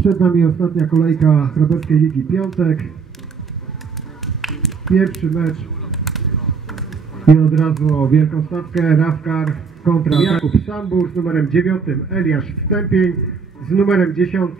Przed nami ostatnia kolejka Hraberskiej Ligi Piątek. Pierwszy mecz i od razu o wielką stawkę Rawkar kontra Jakub Sambur z numerem 9 Eliasz Wstępień, z numerem 10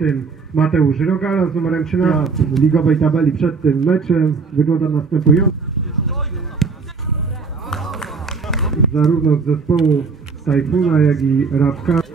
Mateusz Rogala, z numerem 13 w ligowej tabeli przed tym meczem wygląda następująco. Zarówno z zespołu Tajfuna, jak i Rawkar.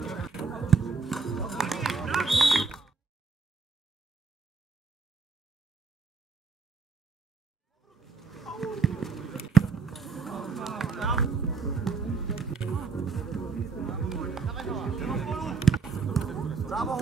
Brawo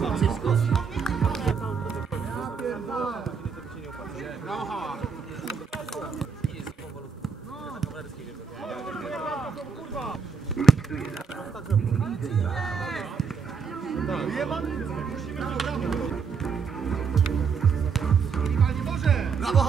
Francisco.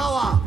Hała!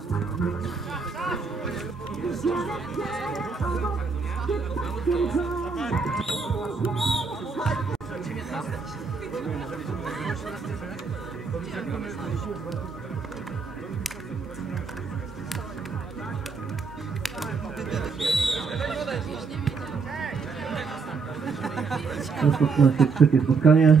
Rozpoczyna się trzecie spotkanie.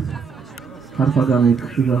Harpagany krzyża...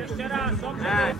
Jeszcze raz, dobrze.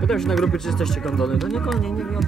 Pytam się na grupie, czy jesteście kondony. To nie konie, nie wiem.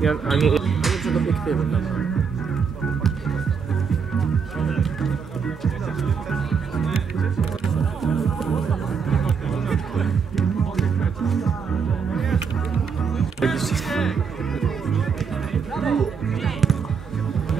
Ja, a nie, nie przed obiektywem. No.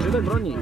Żeby broni.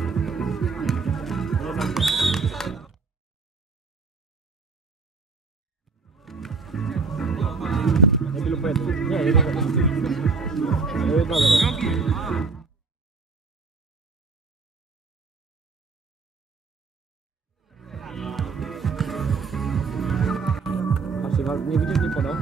Nie, widzisz, nie podał.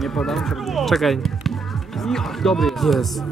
Nie podał. czekaj. Dobry jest. Jest.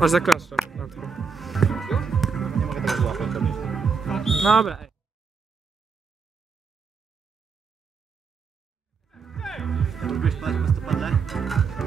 Aż zaklaszczę. Nie mogę tego złapać. Dobra.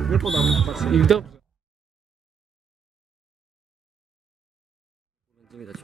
Nie patrzcie. I dobrze. Nie widać.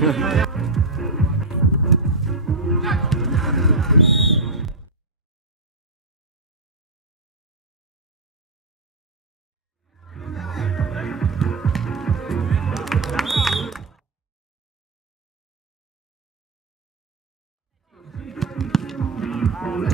Nie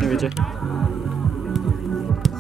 wiecie.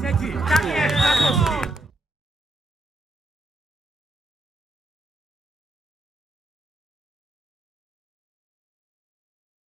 Siedzi, tak jest,